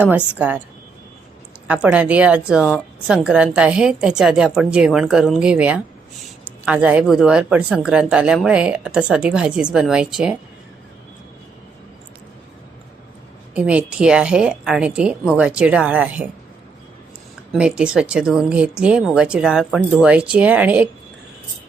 नमस्कार. आपण आधी आज संक्रांत आहे त्याच्या आधी आपण जेवण करून घेऊया. आज आहे बुधवार पण संक्रांत आल्यामुळे आता साधी भाजीच बनवायची आहे. ही मेथी आहे आणि ती मुगाची डाळ आहे. मेथी स्वच्छ धुवून घेतली आहे. मुगाची डाळ पण धुवायची आहे आणि एक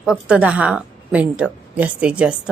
फक्त दहा मिनटं जास्तीत जास्त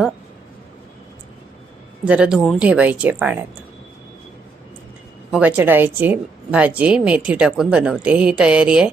जरा धुवून ठेवायची आहे पाण्यात. मुगाच्या डाळीची भाजी मेथी टाकून बनवते. ही तयारी आहे.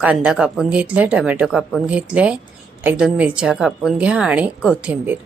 कांदा कापून घेतले टमॅटो कापून घेतले एक दोन मिरच्या कापून घ्या आणि कोथिंबीर.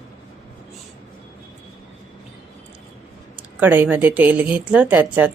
कढईमध्ये तेल घेतलं त्याच्यात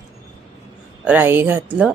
राई घातलं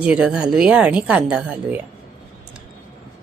जिरं घालूया आणि कांदा घालूया.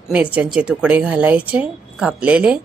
मिरच्यांचे तुकडे घालायचे कापलेले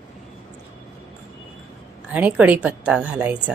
आणि कढीपत्ता घालायचा.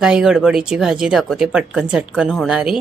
काही गडबडीची भाजी दाखवते पटकन झटकन होणारी.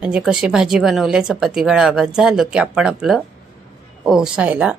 म्हणजे कशी भाजी बनवली चपाती वेळा आवाज झालं की आपण आपलं ओसायला.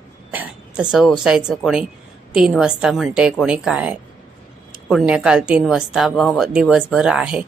तसं ओसायचं कोणी तीन वाजता म्हणते कोणी काय. पुण्यकाल तीन वाजता व दिवसभर आहे.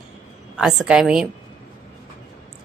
असं काय मी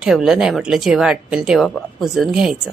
ठेवलं नाही म्हटलं जेव्हा आटपेल तेव्हा पुजून घ्यायचं.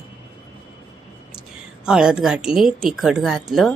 हळद घातली तिखट घातलं.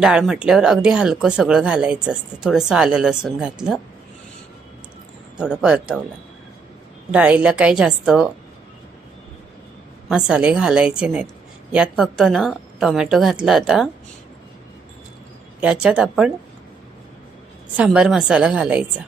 डाळ म्हटल्यावर अगदी हलकं सगळं घालायचं असतं. थोडंसं आलं लसूण घातलं. थोडं परतवलं. डाळीला काही जास्त मसाले घालायचे नाहीत. यात फक्त ना टोमॅटो घातला आता. याच्यात आपण सांबार मसाला घालायचा.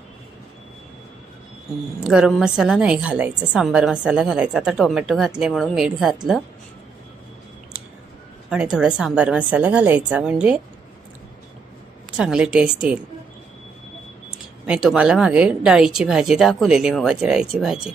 गरम मसाला नाही घालायचा. सांबार मसाला घालायचा. आता टोमॅटो घातले म्हणून मीठ घातलं. आणि थोडा सांबार मसाला घालायचा. म्हणजे चांगली टेस्ट येईल. मी तुम्हाला मागे डाळीची भाजी दाखवलेली मुगाच्या डाळीची भाजी.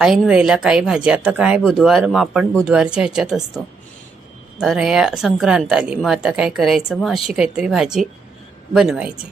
ऐन वेळेला काही भाजी आता काय बुधवार मग आपण बुधवारच्या ह्याच्यात असतो. तर ह्या संक्रांत आली मग आता काय करायचं? मग अशी काहीतरी भाजी बनवायची.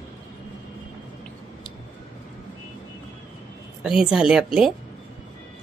तर हे झाले आपले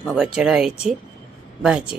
मुगाच्या डाळीची भाजी.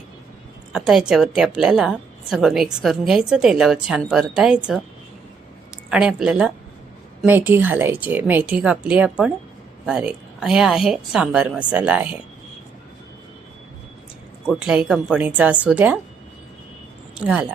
आता याच्यावरती आपल्याला सगळं मिक्स करून घ्यायचं तेलावर छान परतायचं. आणि आपल्याला मेथी घालायची आहे. मेथी कापली आपण. बारीक. हे आहे सांबार मसाला आहे. कुठल्याही कंपनीचा असू द्या घाला.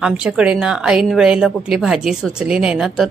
आमच्याकडे ना ऐन वेळेला कुठली भाजी सुचली नाही ना तर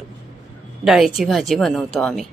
डाळीची भाजी बनवतो आम्ही.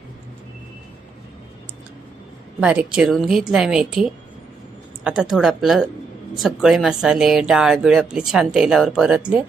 बारीक चिरून घेतलाय मेथी. आता थोडं आपलं सगळे मसाले डाळ बिळ आपली छान तेलावर परतले.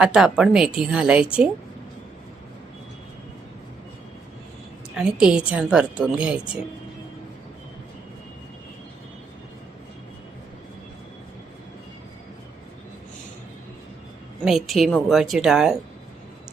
आता आपण मेथी घालायची. आणि तेही छान परतून घ्यायचे. मेथी मुगाची डाळ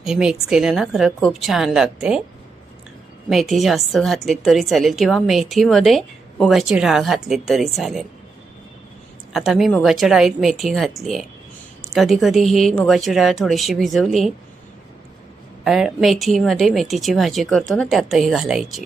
हे मिक्स केलं ना खरं खूप छान लागते. मेथी जास्त घातलीत तरी चालेल किंवा मेथीमध्ये मुगाची डाळ घातलीत तरी चालेल. आता मी मुगाच्या डाळीत मेथी घातली आहे कधी कधी ही मुगाची डाळ थोडीशी भिजवली. मेथीमध्ये मेथीची भाजी करतो ना त्यातही घालायची.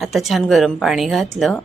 आता छान गरम पाणी घातलं.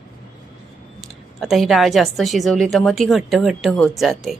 आता ही डाळ जास्त शिजवली तर मग ती घट्ट घट्ट होत जाते.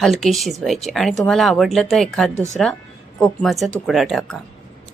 हलकी शिजवायची. आणि तुम्हाला आवडलं तर एखाद दुसरा कोकमाचा तुकडा टाका.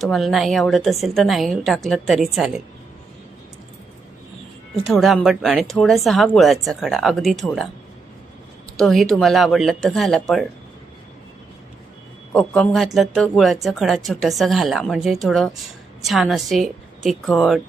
तुम्हाला नाही आवडत असेल तर नाही टाकलं तरी चालेल. थोडं आंबट आणि थोडासा हा गुळाचा खडा अगदी थोडा. तोही तुम्हाला आवडला तर घाला पण कोकम घातलं तर गुळाचा खडा छोटासा घाला. म्हणजे थोडं छान असे तिखट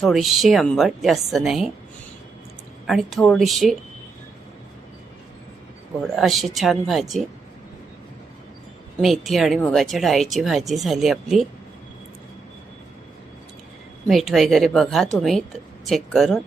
थोडीशी आंबट जास्त नाही. आणि थोडीशी गोड अशी छान भाजी. मेथी आणि मुगाच्या डाळीची भाजी झाली आपली. मीठ वगैरे बघा तुम्ही चेक करून.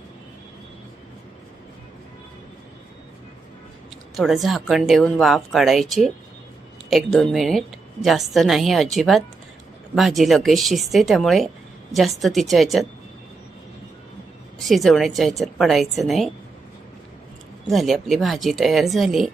थोडं झाकण देऊन वाफ काढायची. एक दोन मिनिट. जास्त नाही अजिबात. भाजी लगेच शिजते त्यामुळे जास्त तिच्या ह्याच्यात शिजवण्याच्या ह्याच्यात पडायचं नाही. झाली आपली भाजी तयार झाली.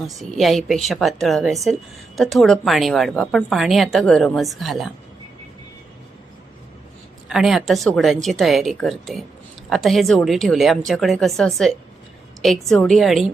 अशी याहीपेक्षा पातळ हवे असेल तर थोडं पाणी वाढवा पण पाणी आता गरमच घाला. आणि आता सुगडांची तयारी करते. आता हे जोडी ठेवले. आमच्याकडे कसं असं एक जोडी आणि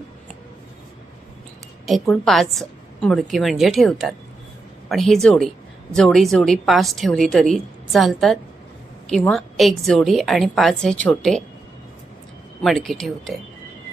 एकूण पाच मुडकी म्हणजे ठेवतात. पण ही जोडी जोडी जोडी पाच ठेवली तरी चालतात किंवा एक जोडी आणि पाच हे छोटे मडकी ठेवते.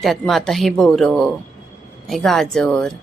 त्यात मग आता हे बोरं हे गाजर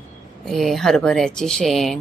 हे हरभऱ्याची शेंग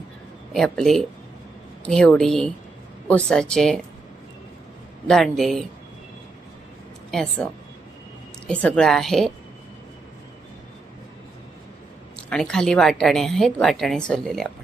हे आपली घेवडी ऊसाचे दांडे असं हे सगळं आहे. आणि खाली वाटाणे आहेत वाटाणे सोललेले आपण.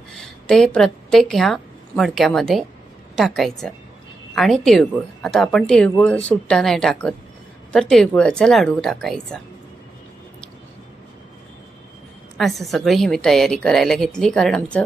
ते प्रत्येक ह्या मडक्यामध्ये टाकायचं. आणि तिळगुळ. आता आपण तिळगुळ सुट्टा नाही टाकत तर तिळगुळाचा लाडू टाकायचा. असं सगळी ही मी तयारी करायला घेतली कारण आमचं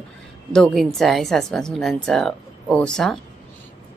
दोघींचं आहे सासवासुनांचा ओसा.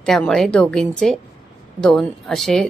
त्यामुळे दोघींचे दोन असे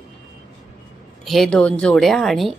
हे दोन जोड्या आणि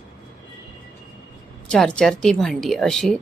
चार चार ती भांडी अशी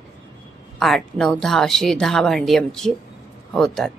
आठ नऊ दहा अशी दहा भांडी आमची होतात.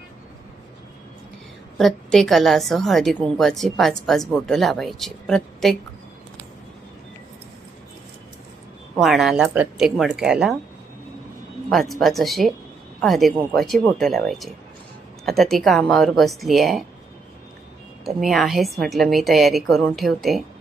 प्रत्येकाला असं हळदी कुंकवाची पाच पाच बोटं लावायची. प्रत्येक वाणाला प्रत्येक मडक्याला पाच पाच अशी हळदी कुंकवाची बोटं लावायची. आता ती कामावर बसली आहे तर मी आहेच म्हटलं मी तयारी करून ठेवते.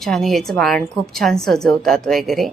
छान हेच वाण खूप छान सजवतात वगैरे.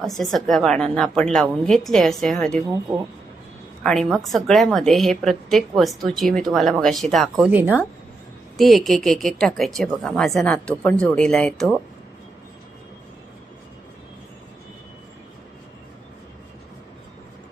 असे सगळ्या वाणांना आपण लावून घेतले असे हळदी कुंकू. आणि मग सगळ्यामध्ये हे प्रत्येक वस्तूची मी तुम्हाला मगाशी दाखवली ना ती एक एक एक एक टाकायची. बघा माझा नातू पण जोडीला येतो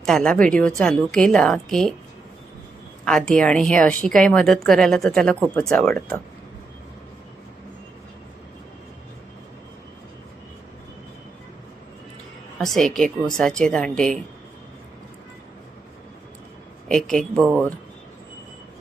त्याला व्हिडिओ चालू केला की आधी आणि हे अशी काही मदत करायला तर त्याला खूपच आवडतं. असे एक एक ऊसाचे दांडे एक एक बोर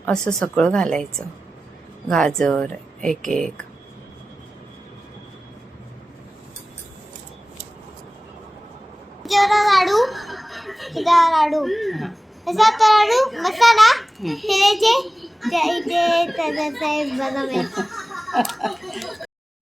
असं सगळं घालायचं. गाजर एक एक. जरा लाडू लाडू. असा तो मसाला ठेवायचे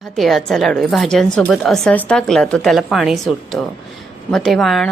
हा तिळाचा लाडू आहे. भाज्यांसोबत असाच टाकला तर त्याला पाणी सुटतं. मग ते वाण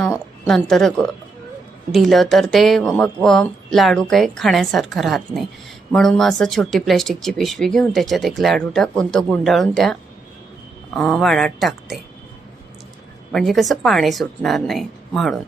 नंतर दिलं तर ते मग लाडू काही खाण्यासारखं राहत नाही. म्हणून मग असं छोटी प्लॅस्टिकची पिशवी घेऊन त्याच्यात एक लाडू टाकून तो गुंडाळून त्या वाणात टाकते. म्हणजे कसं पाणी सुटणार नाही म्हणून.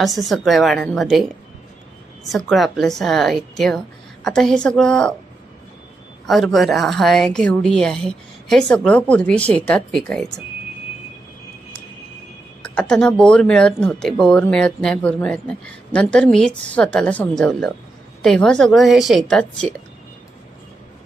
असं सगळ्या वाणांमध्ये सगळं आपलं साहित्य. आता हे सगळं हरभरा आहे घेवडी आहे हे सगळं पूर्वी शेतात पिकायचं. आता ना बोर मिळत नव्हते बोर मिळत नाही बोर मिळत नाही. नंतर मीच स्वतःला समजवलं. तेव्हा सगळं हे शेतात शे-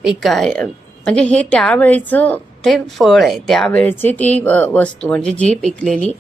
पिकाय म्हणजे हे त्यावेळेचं ते फळ आहे. त्यावेळेची ती व- वस्तू म्हणजे जी पिकलेली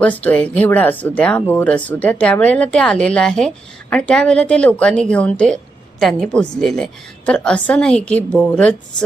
वस्तू आहे. घेवडा असू द्या बोर असू द्या त्यावेळेला ते आलेलं आहे आणि त्यावेळेला ते लोकांनी घेऊन ते त्यांनी पुजलेलं आहे. तर असं नाही की बोरच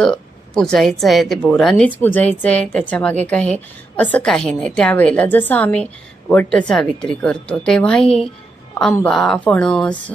पुजायचं आहे ते बोरांनीच पुजायचं आहे त्याच्यामागे काय हे असं काही नाही. त्यावेळेला जसं आम्ही वट सावित्री करतो तेव्हाही आंबा फणस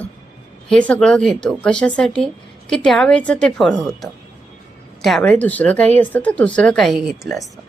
हे सगळं घेतो. कशासाठी? की त्यावेळेचं ते फळ होतं. त्यावेळी दुसरं काही असतं तर दुसरं काही घेतलं असतं.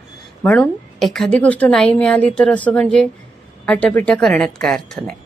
म्हणून एखादी गोष्ट नाही मिळाली तर असं म्हणजे आटापिटा करण्यात काय अर्थ नाही.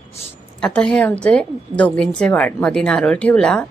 आता हे आमचे दोघींचे वाढ. मध्ये नारळ ठेवला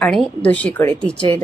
आणि दुशीकडे तिचे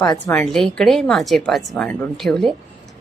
पाच मांडले इकडे माझे पाच मांडून ठेवले.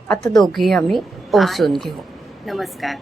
आता दोघी आम्ही ओसून घेऊ. नमस्कार.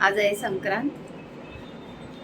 आज आहे संक्रांत.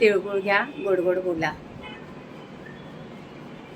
तिळगुळ घ्या गोड गोड बोला.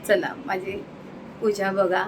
चला माझी पूजा बघा.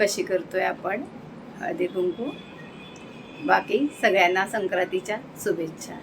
कशी करतोय आपण? हळदी कुंकू बाकी सगळ्यांना संक्रांतीच्या शुभेच्छा.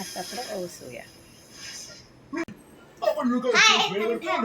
आता आपण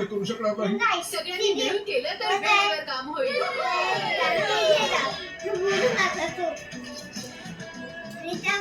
करू शकणार नाही सगळ्यांनी मिळून केलं तर काम होईल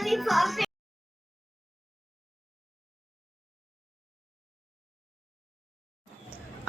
मी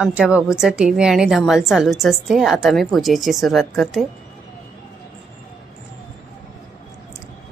आमच्या बाबूचं टी व्ही आणि धमाल चालूच असते. आता मी पूजेची सुरुवात करते.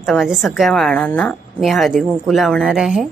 आता माझ्या सगळ्या वाळणांना मी हळदी कुंकू लावणार आहे.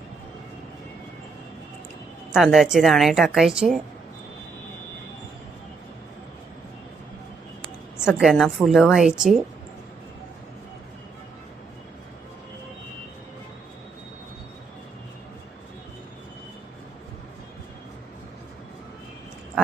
तांदळाचे दाणे टाकायचे. सगळ्यांना फुलं व्हायची.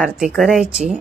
आरती करायची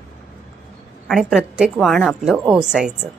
आणि प्रत्येक वाण आपलं ओसायचं.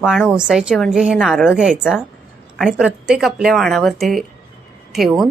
वाण ओसायचे म्हणजे हे नारळ घ्यायचा आणि प्रत्येक आपल्या वाणावरती ठेवून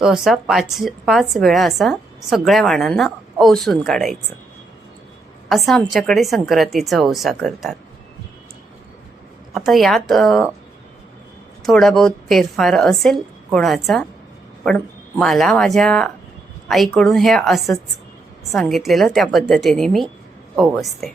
तो असा पाच पाच वेळा असा सगळ्या वाणांना ओसून काढायचं. असं आमच्याकडे संक्रांतीचा ओसा करतात. आता यात थोडा बहुत फेरफार असेल कोणाचा पण मला माझ्या आईकडून हे असंच सांगितलेलं त्या पद्धतीने मी ओवसते.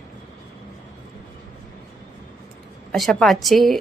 अशा पाचही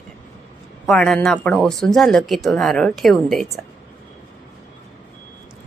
पानांना आपण ओसून झालं की तो नारळ ठेवून द्यायचा.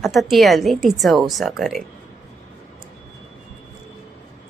आता ती आली तिचा ओसा करेल.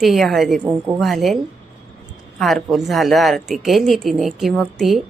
ती हळदी कुंकू घालेल. हारपूल झालं आरती केली तिने की मग ती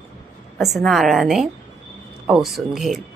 असं नारळाने ओसून घेईल.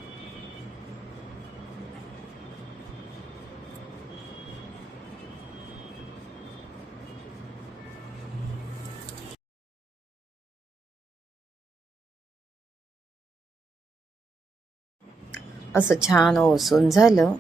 असं छान ओसून झालं.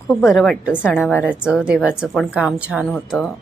खूप बरं वाटतं सणावाराचं देवाचं पण काम छान होतं.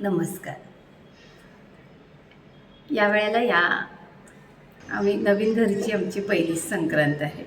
नमस्कार. या वेळेला या. आम्ही नवीन घरची आमची पहिलीच संक्रांत आहे.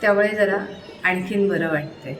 त्यामुळे जरा आणखीन बरं वाटतंय.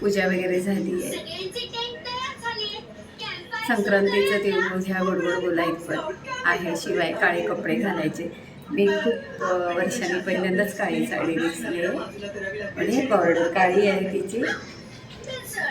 पूजा वगैरे झाली आहे. संक्रांतीचं ते ह्या गोडगोड बोलायचं आहे. शिवाय काळे कपडे घालायचे. मी खूप वर्षांनी पहिल्यांदाच काळी साडी दिसली आहे. आणि बॉर्डर काळी आहे तिची.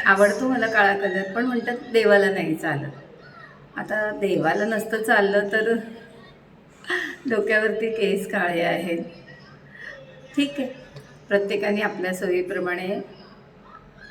आवडतो मला काळा कलर पण म्हणतात देवाला नाही चालत. आता देवाला नसतं चाललं तर डोक्यावरती केस काळे आहेत. ठीक आहे. प्रत्येकाने आपल्या सोयीप्रमाणे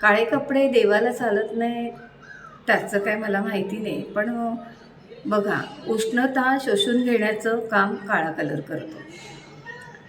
काळे कपडे देवाला चालत नाही त्याचं काय मला माहिती नाही. पण बघा उष्णता शोषून घेण्याचं काम काळा कलर करतो.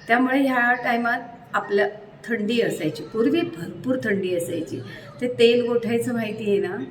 त्यामुळे ह्या टायमात आपल्या थंडी असायची. पूर्वी भरपूर थंडी असायची. ते तेल गोठायचं माहिती आहे ना?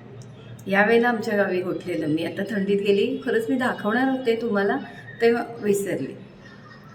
यावेळेला आमच्या गावी गोठलेलं. मी आता थंडीत गेली. खरंच मी दाखवणार होते तुम्हाला ते विसरले.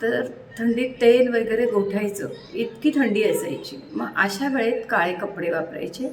तर थंडीत तेल वगैरे गोठायचं इतकी थंडी असायची. मग अशा वेळेत काळे कपडे वापरायचे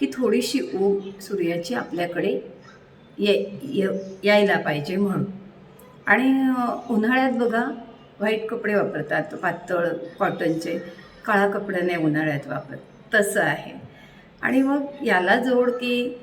की थोडीशी ऊब सूर्याची आपल्याकडे ये य यायला पाहिजे म्हणून. आणि उन्हाळ्यात बघा व्हाईट कपडे वापरतात पातळ कॉटनचे काळा कपडा नाही उन्हाळ्यात वापरत तसं आहे. आणि मग याला जोड की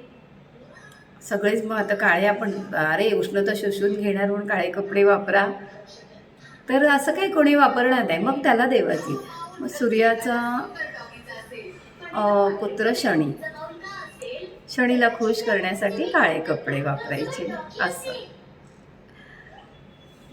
सगळेच मग आता काळे आपण अरे उष्णता शोषून घेणार म्हणून काळे कपडे वापरा. तर असं काही कोणी वापरणार नाही मग त्याला देवाची. मग सूर्याचा पुत्र शनी. शनीला खुश करण्यासाठी काळे कपडे वापरायचे. असं.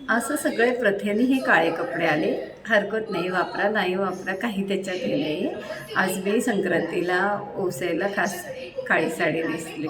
असं सगळे प्रथेने हे काळे कपडे आले. हरकत नाही वापरा नाही वापरा काही त्याच्यात हे नाही. आज मी संक्रांतीला ओसायला खास काळी साडी नेसली.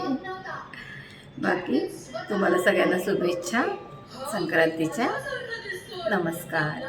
बाकी तुम्हाला सगळ्यांना शुभेच्छा. संक्रांतीच्या नमस्कार.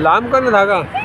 लांब कर ना धागा.